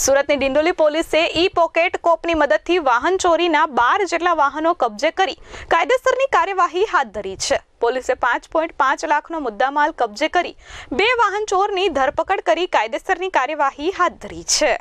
સુરતની ડિંડોલી પોલીસે ઈ પોકેટ કોપની મદદથી વાહન ચોરીના બાર જેટલા વાહનો કબજે કરી કાયદેસરની કાર્યવાહી હાથ ધરી છે. પોલીસે પાંચ પોઈન્ટ પાંચ લાખનો મુદ્દામાલ કબજે કરી બે વાહન ચોરની ધરપકડ કરી કાયદેસરની કાર્યવાહી હાથ ધરી છે.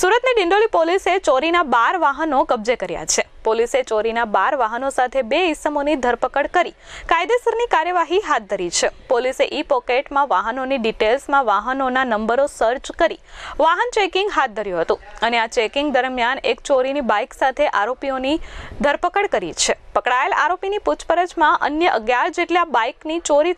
સુરતની ડિંડોલી પોલીસે ચોરીના બાર વાહનો કબજે કર્યા છે. પોલીસે ચોરીના બાર વાહનો સાથે બે ઇસમોની ધરપકડ કરી કાયદેસરની કાર્યવાહી હાથ ધરી છે. પોલીસે ઈ પોકેટમાં વાહનોની ડિટેલ્સમાં વાહનોના નંબરો સર્ચ કરી વાહન ચેકિંગ હાથ ધર્યું હતું અને આ ચેકિંગ દરમિયાન એક ચોરીની બાઇક સાથે આરોપીઓની ધરપકડ કરી છે. પકડાયેલ આરોપીની પૂછપરછમાં અન્ય અગિયાર જેટલા બાઇકની ચોરી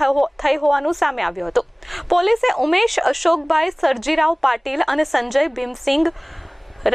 થઈ હોવાનું સામે આવ્યું હતું. પોલીસે ઉમેશ અશોકભાઈ, સરજીરાવ પાટીલ અને સંજય ભીમસિંગ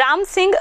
રામસિંગ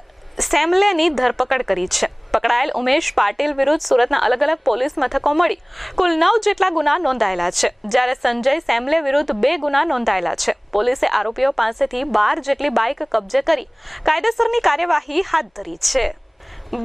સેમલેની ધરપકડ કરી છે. પકડાયેલ ઉમેશ પાટીલ વિરુદ્ધ સુરતના અલગ અલગ પોલીસ મથકો મળી કુલ નવ જેટલા ગુના નોંધાયેલા છે. જ્યારે સંજય સેમલે વિરુદ્ધ બે ગુના નોંધાયેલા છે. પોલીસે આરોપીઓ પાસેથી બાર જેટલી બાઇક કબજે કરી કાયદેસરની કાર્યવાહી હાથ ધરી છે.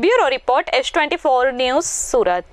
Bureau report S twenty four news Surat.